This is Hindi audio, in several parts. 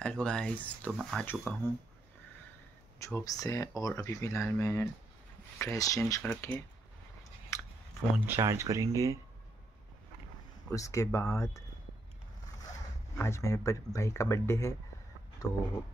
हेलो गाइस तो मैं आ चुका हूँ जॉब से और अभी फ़िलहाल मैं ड्रेस चेंज करके फ़ोन चार्ज करेंगे। उसके बाद आज मेरे भाई का बर्थडे है तो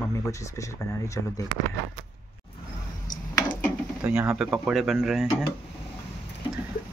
मम्मी कुछ स्पेशल बना रही चलो देखते हैं। तो यहाँ पे पकोड़े बन रहे हैं।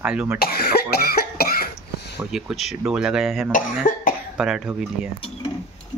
आलू मटर के पकोड़े। और ये कुछ डो लगाया है मम्मी ने। पराठों के लिए।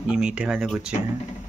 ये मीठे वाले बुच्चे हैं।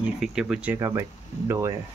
ये फिक्के बुच्चे का डो है।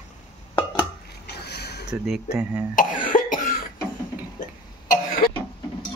तो देखते हैं।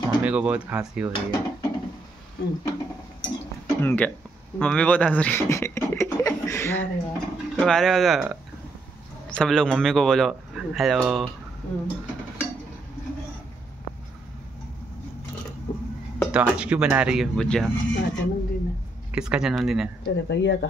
मम्मी को बहुत खांसी हो रही है। हम्म, क्या? मम्मी बहुत हंस रही है। अरे सब लोग मम्मी को बोलो हेलो। तो आज क्यों बना रही है भुज्जा जन्मदिन है। किसका जन्मदिन है? तेरे भैया का।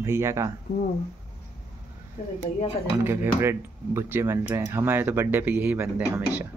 भैया का? हम्म। उनके फेवरेट भुज्जे बन रहे हैं। हमारे तो बर्थडे पे यही बनते हैं हमेशा।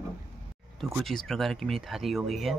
तो कुछ इस प्रकार की मेरी थाली हो गई है।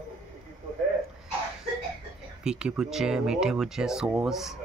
फीके भुज्जे मीठे भुज्जे सॉस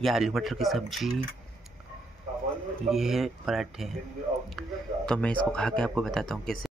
ये आलू मटर की सब्ज़ी ये पराठे हैं। तो मैं इसको खा के आपको बताता हूँ कैसे